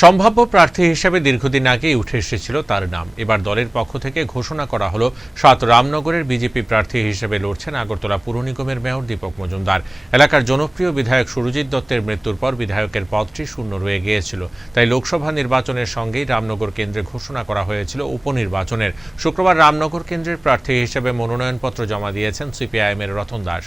সম্ভাব্য প্রার্থী হিসেবে দীর্ঘদিন আগেই উঠে এসেছিল তার নাম। এবার দলের পক্ষ থেকে ঘোষণা করা হলো, সাত রামনগরের বিজেপি প্রার্থী হিসেবে লড়ছেন আগরতলা পুর নিগমের মেয়র দীপক মজুমদার। এলাকার জনপ্রিয় বিধায়ক সুরজিৎ দত্তের মৃত্যুর পর বিধায়কের পদটি শূন্য রয়ে গিয়েছিল। তাই লোকসভা নির্বাচনের সঙ্গেই রামনগর কেন্দ্রে ঘোষণা করা হয়েছিল উপনির্বাচনের। শুক্রবার রামনগর কেন্দ্রের প্রার্থী হিসেবে মনোনয়নপত্র জমা দিয়েছেন সিপিআইএমের রতন দাস।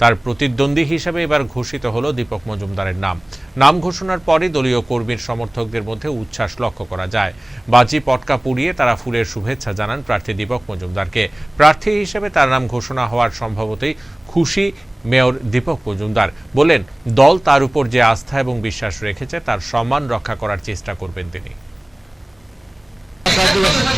তার প্রতিদ্বন্দ্বী হিসেবে এবার ঘোষিত হলো দীপক মজুমদারের নাম। নাম ঘোষণার পরই দলীয় কর্মীর সমর্থকদের মধ্যে উচ্ছ্বাস লক্ষ্য করা যায়। বাজি, পটকা পুড়িয়ে তারা ফুলের শুভেচ্ছা জানান প্রার্থী দীপক মজুমদারকে। প্রার্থী হিসেবে তার নাম ঘোষণা হওয়ার সম্ভবতই খুশি মেয়র দীপক মজুমদার। বলেন, দল তার উপর যে আস্থা এবং বিশ্বাস রেখেছে তার সম্মান রক্ষা করার চেষ্টা করবেন তিনি।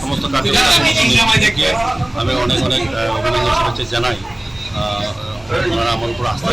সমস্ত কার্যকরী আমি অনেক অনেক অভিনন্দন শুভেচ্ছা জানাই। ওনারা আমার উপর আস্থা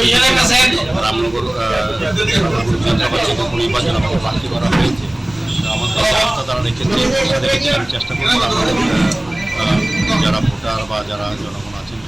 রামনগর প্রার্থী করা হয়েছে আমার আস্থা তারা রেখেছে আমি চেষ্টা করব যারা ভোটার বা যারা জনগণ আছেন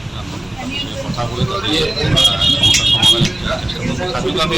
কথা বলে তাদের স্বাভাবিকভাবে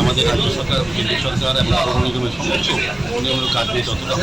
আমাদের রাজ্য সরকার কেন্দ্রীয় সরকার এবং পৌর। নিগমের সমস্ত উন্নয়নের কাজগুলি যতটা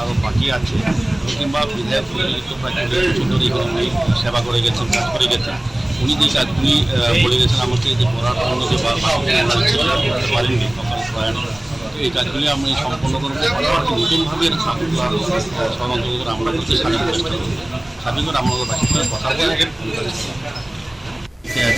আরও বাকি আছে কিংবা বিধায়ক উনি সেবা করে গেছেন কাজ করে গেছেন উনি যে কাজগুলি বলে গেছেন আমাকে যে করার জন্য যে পারেননি এই কাজগুলি আমি সম্পন্ন করব নতুনভাবে সমান্তর আমরা করতে স্বাধীন কথা বলে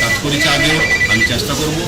কাজ করেছি আগেও আমি চেষ্টা করব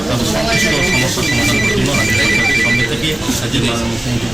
আপনাদের সমস্ত সমস্যার সমাধান করার জন্য। রাজ্য সরকারের সঙ্গে থেকে রাজ্যের মুখ্যমন্ত্রী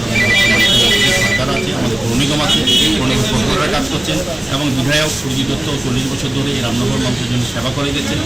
সরকার আছে, আমাদের পৌর আছে পৌর কর্মীরা কাজ করছেন এবং বিধায়ক সূর্যি দত্ত চল্লিশ বছর ধরে এই রামনগর মানুষের জন্য সেবা করে গেছেন।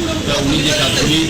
উনি যে কাজগুলি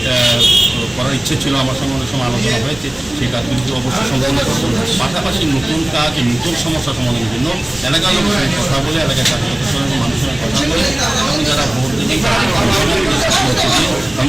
করার ইচ্ছে ছিল, আমার সঙ্গে অনেক সময় আলোচনা হয়েছে, সেই কাজগুলিকে অবশ্যই সম্পন্ন করব পাশাপাশি নতুন কাজ নতুন সমস্যা সমাধানের জন্য এলাকার লোকের কথা বলে, এলাকার সঙ্গে মানুষের কথা বলে, এবং যারা ভোট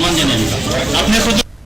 সম্মান কাজ করব।